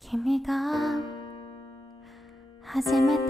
君が初めて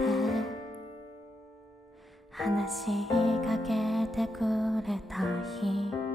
話しかけてくれた日。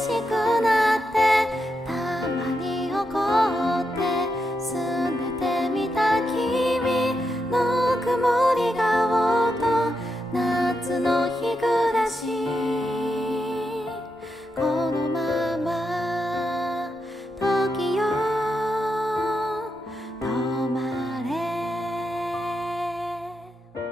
切歌。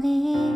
り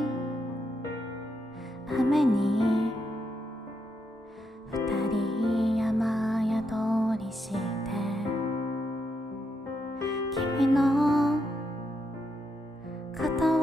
雨に二人山宿りして君の肩を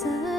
色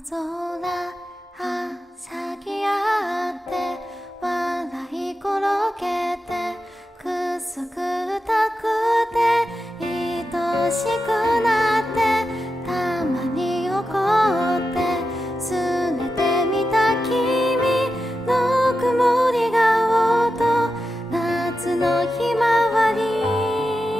走了